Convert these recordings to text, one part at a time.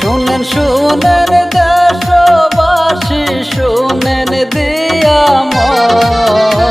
শুনেন শুনেন দেশবাসী শুনেন দিয়া মন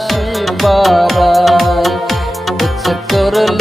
বিলাসী পারায় উচ্ছে করল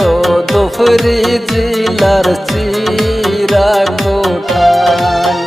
দুফরি জিলার চিরা কোঠায়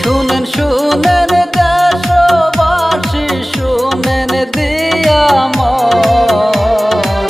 শুনেন শুনেন দেশবাসী, শুনেন দিয়া মন।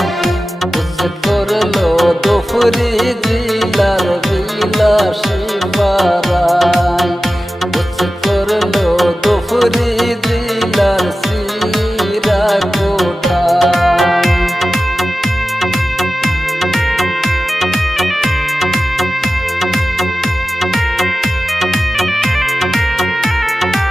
উচ্ছে করল দুফরি জিলার বিলাসী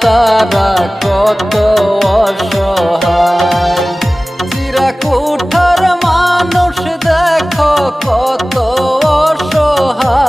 তারা কত অসহায়। চিরাকুঠার মানুষ দেখো কত অসহায়।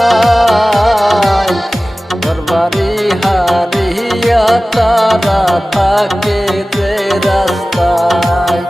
ঘরবাড়ি হারিয়া তারা থাকে যে রাস্তায়।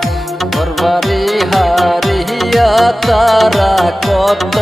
ঘরবাড়ি হারিয়া তারা কত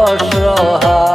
অসহায়।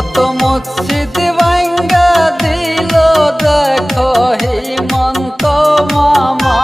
কত মসজিদ ভাঙ্গা দিল দেখো হিমন্ত মামা।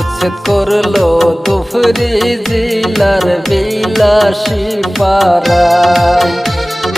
উচ্ছেদ করল দুফরি জিলার বিলাসী পাড়ায়।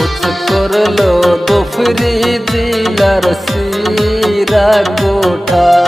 উচ্ছেদ করল দুফরি জিলার সিরা কোঠায়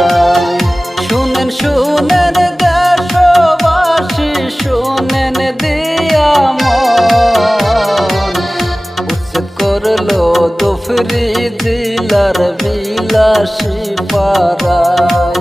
পুরি দিলার বিলাসী পারায়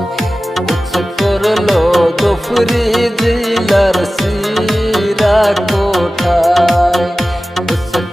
করল দুপুরি দিলার সিরা কোঠায়।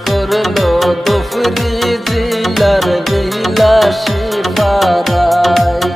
করল দুপুরি দিলার বিলাসী পারায়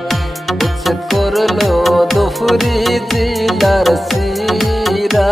করল দুপুরি দিলার সিরা